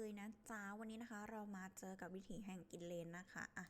เลยนะจ๊ะวันนี้นะคะ เรามาเจอกับวิถีแห่งกินเลนนะคะอะ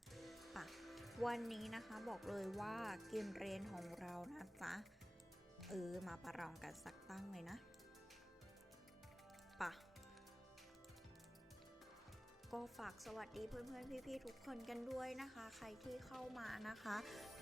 ปะวันนี้นะคะบอกเลยว่ากินเรนของเรานะจ๊ะเออมาประลองกันสักตั้งเลยนะปะก็ฝากสวัสดีเพื่อนๆ พี่ๆ ทุกคนกันด้วยนะคะ ใครที่เข้ามานะคะ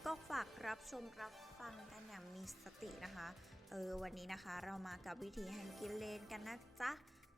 ก็ฝากรับชมรับฟังกันอย่างมีสตินะคะ เออวันนี้นะคะเรามากับวิถีแห่งกินเลนกันนะจ๊ะ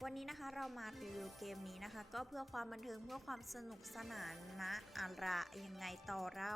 วันนี้นะคะเรามารีวิวเกมนี้นะคะ ก็เพื่อความบันเทิงเพื่อความสนุกสนานนะอะไรยังไงต่อเรา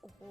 โอ้โห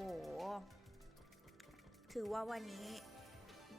ถือว่าวันนี้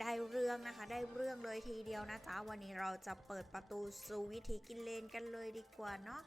ได้เรื่องนะคะ ได้เรื่องเลยทีเดียวนะจ๊ะวันนี้เราจะเปิดประตูสู่วิถีกินเลนกันเลยดีกว่าเนาะ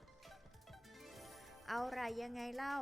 เอาไรยังไงเล่า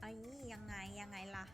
ไอ้นี่ยังไงยังไงล่ะ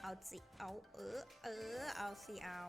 เอาสิเอาเออเออเอาสิเอา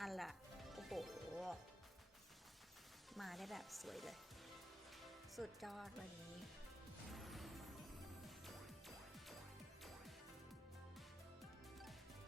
อันละ โห มาได้แบบสวยเลย สุดยอดวันนี้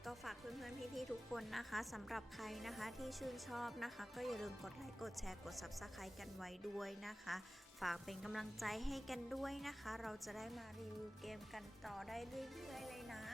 ก็ฝากเพื่อนๆพี่ๆทุกคนนะคะสำหรับใครนะคะที่ชื่นชอบนะคะ ก็อย่าลืมกดไลค์กดแชร์กด Subscribe กันไว้ด้วยนะคะ ฝากเป็นกำลังใจให้กันด้วยนะคะ เราจะได้มารีวิวเกมกันต่อได้เรื่อยๆเลยนะ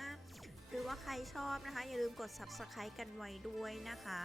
หรือว่าใครชอบนะคะ อย่าลืมกด Subscribe กันไว้ด้วยนะคะ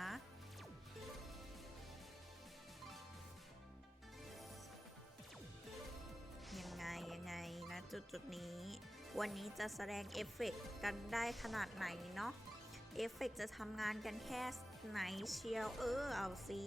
จุดจุดๆนี้ วันนี้จะแสดงเอฟเฟกต์กันได้ขนาดไหนเนาะเอฟเฟกต์จะทำงานกันแค่ไหนเชียวเออเอาสิ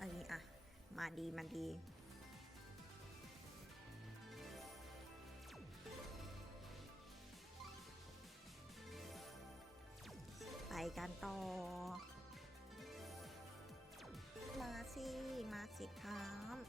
อันนี้อะ มาดี มาดี ไปกันต่อ สิมาสิครับ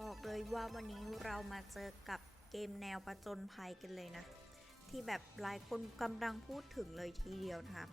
บอกเลยว่าวันนี้เรามาเจอกับเกมแนวประจนภัยกันเลยนะ ที่แบบหลายคนกำลังพูดถึงเลยทีเดียวนะคะ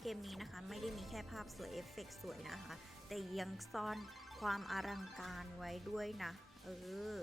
เกมนี้นะคะไม่ได้มีแค่ภาพสวยเอฟเฟกต์สวยนะคะ แต่ยังซ่อนความอลังการไว้ด้วยนะ เออ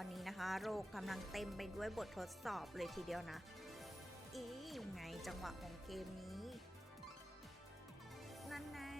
อนนี้นะคะ โรคกำลังเต็มไปด้วยบททดสอบเลยทีเดียวนะ อีไงจังหวะของเกมนี้ นั่นน่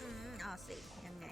อืมเอาสิยังไง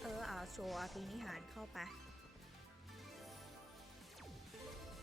เออเอาโชว์อภินิหารเข้าไป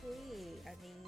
อุ้ยอันนี้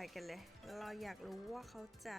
ไปกันเลย เราอยากรู้ว่าเขาจะ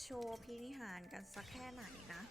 โชว์พินิหารกันสักแค่ไหนนะ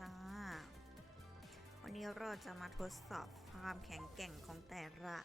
จ้า วันนี้เราจะมาทดสอบความแข็งแกร่งของแต่ละ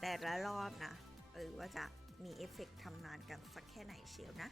แต่ละรอบนะ เออว่าจะมีเอฟเฟกต์ทำงานกันสักแค่ไหนเชียวนะ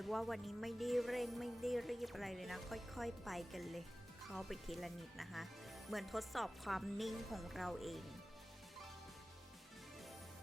เลยว่าวันนี้ไม่ได้เร่งไม่ได้รีบอะไรเลยนะ ค่อยๆไปกันเลย เข้าไปทีละนิดนะคะ เหมือนทดสอบความนิ่งของเราเอง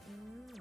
อืม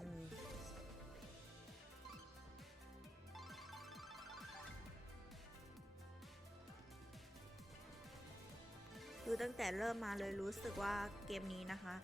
คือคือตั้งแต่เริ่มมาเลยรู้สึกว่าเกมนี้นะคะ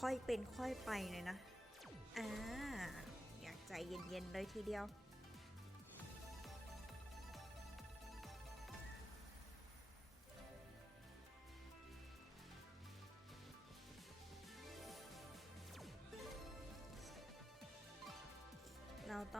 ค่อยเป็นค่อยไปเลยนะอ่าอยากใจเย็นๆเลยทีเดียว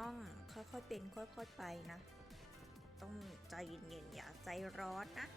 ต้องค่อยๆเป็นค่อยๆไปนะ ต้องใจเย็นๆอย่าใจร้อนนะ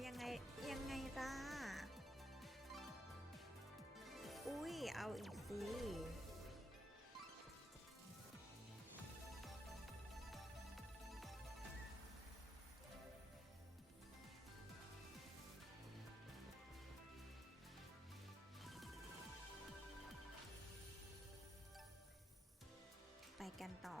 กันต่อ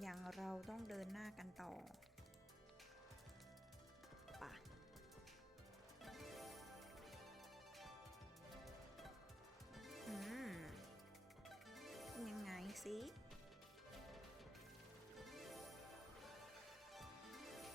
อย่างเราต้องเดินหน้ากันต่อปะอืม ยังไงสิ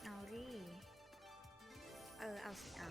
เอาดิ เออ เอาสิเอา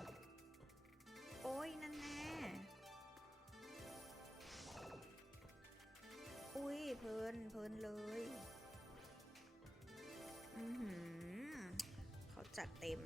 จัดเต็ม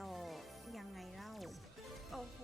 ต่อ ยังไงเล่า โอ้โห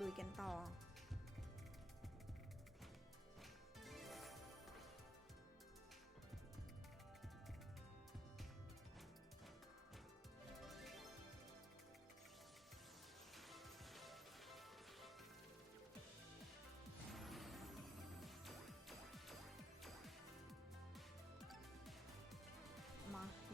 ลุยกันต่อ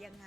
ยังไง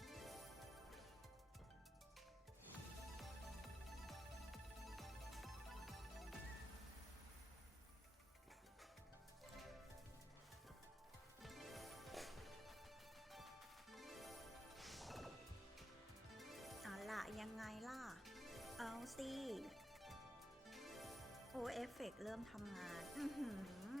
อเอฟเฟกเริ่มทำงาน อือหือ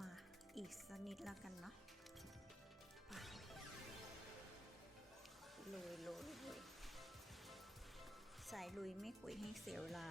มาอีกสักนิดแล้วกันเนาะไปลุยลุยลุยสายลุยไม่คุยให้เสียเวลา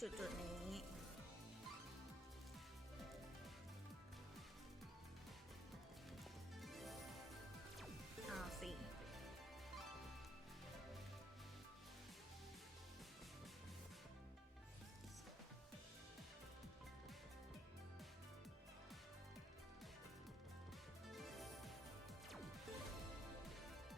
จุดจุดๆนี้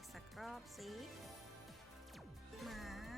อีกสักรอบสิมา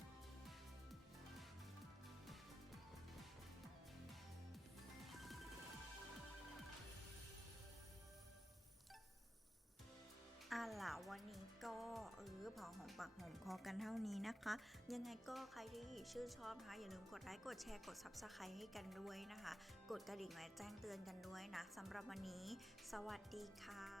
อะล่ะวันนี้ก็เออพอหอมปากหอมคอกันเท่านี้นะคะ ยังไงก็ใครที่ชื่นชอบนะคะอย่าลืมกดไลค์กดแชร์กด s u b สไครต์ให้กันด้วยนะคะ กดกระดิ่งไว้แจ้งเตือนกันด้วยนะสำหรับวันนี้ สวัสดีค่ะ